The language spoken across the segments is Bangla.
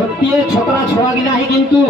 সত্যিয়ে છોકરા છોવા ગયા હે কিন্তু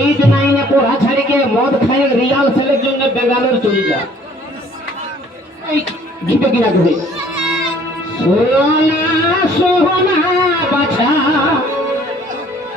এই যে নাইনে পড়া ছাড়ি কে মদ খায় রিয়াল সেলের জন্য বেঙ্গালোর চলে যা। এই ঘিপে কিনা করে সোনা সোনা, বাছা,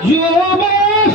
যুব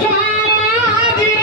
সমাজে,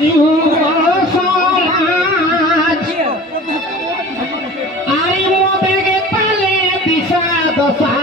যুব সমাজ, আরে মোদেগে পালে দিশা দশা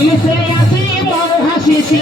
হাসি হাসি